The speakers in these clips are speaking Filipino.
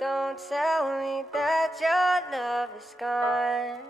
Don't tell me that your love is gone.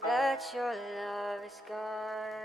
That your love is gone.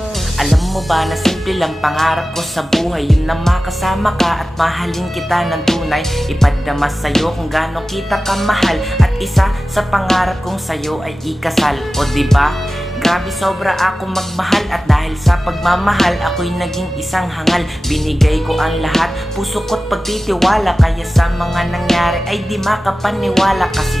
Alam mo ba na simple lang pangarap ko sa buhay? Yun na makasama ka at mahalin kita ng tunay. Ipadama sa'yo kung gaano kita kamahal. At isa sa pangarap kong sa'yo ay ikasal. O ba? Grabe sobra ako magmahal. At dahil sa pagmamahal ako'y naging isang hangal. Binigay ko ang lahat, puso ko't pagtitiwala. Kaya sa mga nangyari ay di makapaniwala. Kasi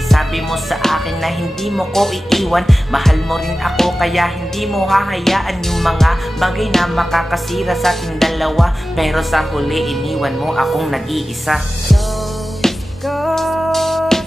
sabi mo sa akin na hindi mo ko iiwan. Mahal mo rin ako kaya hindi mo hahayaan Yung mga bagay na makakasira sa ating dalawa. Pero sa huli iniwan mo akong nag-iisa. Don't go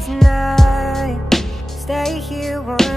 tonight. Stay here one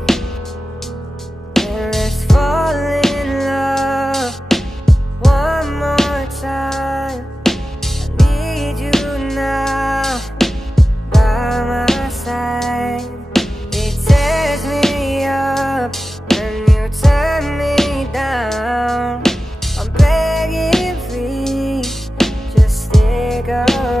girl